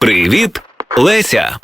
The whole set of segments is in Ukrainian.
Привіт, Леся.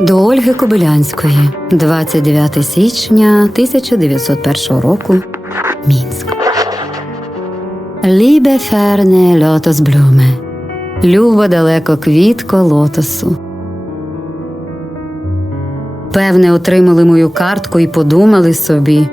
До Ольги Кобилянської, 29 січня 1901 року, Мінськ. Лібе ферне лотос блюме. Люба далеко квітко лотосу. Певне, отримали мою картку і подумали собі,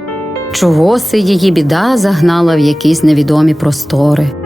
чого си її біда загнала в якісь невідомі простори.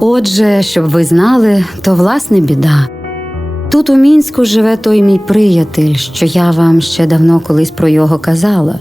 Отже, щоб ви знали, то власне біда. Тут у мінську живе той мій приятель, що я вам ще давно колись про його казала.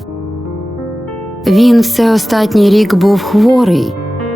Він все останній рік був хворий,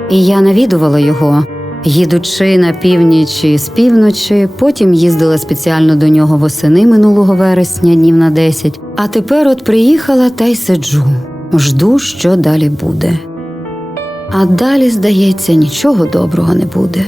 і я навідувала його, їдучи на північ з півночі, потім їздила спеціально до нього восени минулого вересня, днів на десять, а тепер от приїхала та й сиджу, жду, що далі буде. А далі, здається, нічого доброго не буде.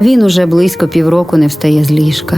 Він уже близько півроку не встає з ліжка.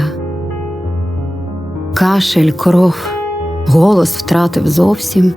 Кашель, кров, голос втратив зовсім,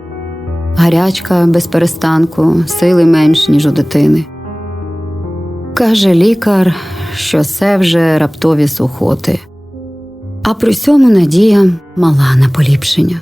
гарячка без перестанку, сили менш, ніж у дитини. Каже лікар, що це вже раптові сухоти, а при цьому надія мала на поліпшення.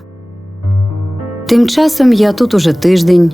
Тим часом я тут уже тиждень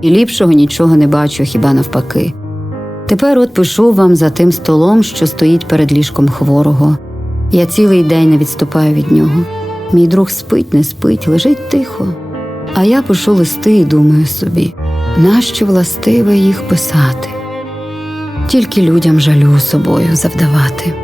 і ліпшого нічого не бачу, хіба навпаки. Тепер от пишу вам за тим столом, що стоїть перед ліжком хворого. Я цілий день не відступаю від нього. Мій друг спить, не спить, лежить тихо. А я пишу листи і думаю собі, нащо властиве їх писати? Тільки людям жалю собою завдавати.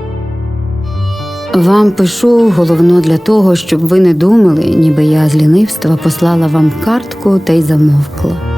Вам пишу головно для того, щоб ви не думали, ніби я з лінивства послала вам картку та й замовкла.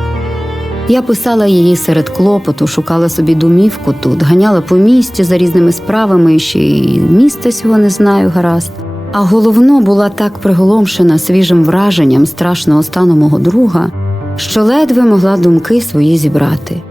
Я писала її серед клопоту, шукала собі домівку тут, ганяла по місті за різними справами, ще й міста сього не знаю гаразд. А головно була так приголомшена свіжим враженням страшного стану мого друга, що ледве могла думки свої зібрати.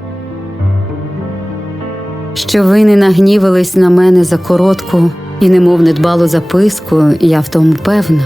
Що ви не нагнівались на мене за коротку і немов недбалу записку, я в тому певна.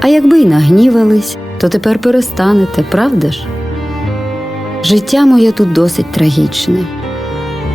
А якби й нагнівались, то тепер перестанете, правда ж? Життя моє тут досить трагічне.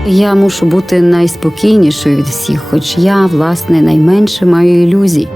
Я мушу бути найспокійнішою від всіх, хоч я, власне, найменше маю ілюзій.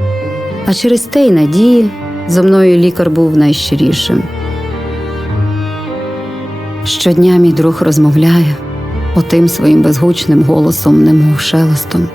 А через те й надії зо мною лікар був найщирішим. Щодня мій друг розмовляє отим своїм безгучним голосом, немов шелестом,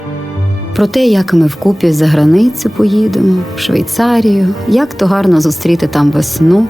про те, як ми вкупі за границю поїдемо, в Швейцарію, як то гарно зустріти там весну.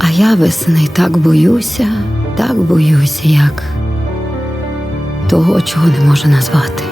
А я весни так боюся, так боюся, як того, чого не можу назвати.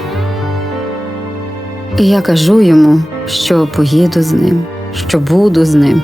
І я кажу йому, що поїду з ним, що буду з ним,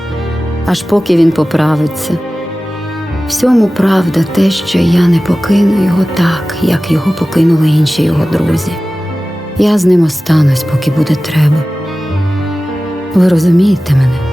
аж поки він поправиться. Всьому правда те, що я не покину його так, як його покинули інші його друзі. Я з ним останусь, поки буде треба. Ви розумієте мене?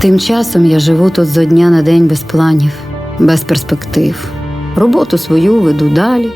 Тим часом я живу тут зо дня на день без планів, без перспектив. Роботу свою веду далі.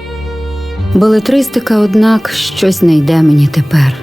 Белетристика, однак, щось не йде мені тепер.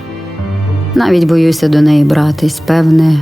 Навіть боюся до неї братись, певне,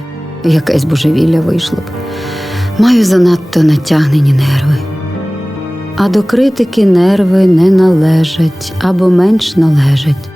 якесь божевілля вийшло б. Маю занадто натягнені нерви. А до критики нерви не належать або менш належать.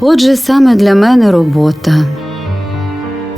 Отже, саме для мене робота.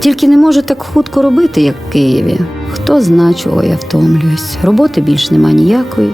Тільки не можу так хутко робити, як в Києві. Хто зна, чого я втомлююсь. Роботи більш нема ніякої,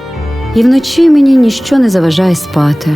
і вночі мені ніщо не заважає спати.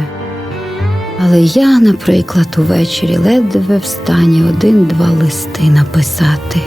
Але я, наприклад, увечері ледве встані один-два листи написати.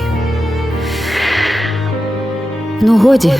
Ну, годі.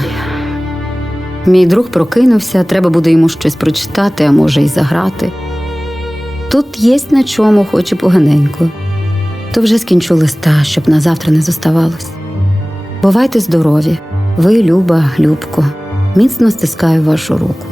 Мій друг прокинувся, треба буде йому щось прочитати, а може й заграти. Тут єсть на чому, хоч і поганенько. То вже скінчу листа, щоб на завтра не зоставалось. Бувайте здорові, ви, Люба, Любко, міцно стискаю вашу руку.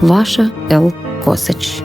Ваша Ел Косич.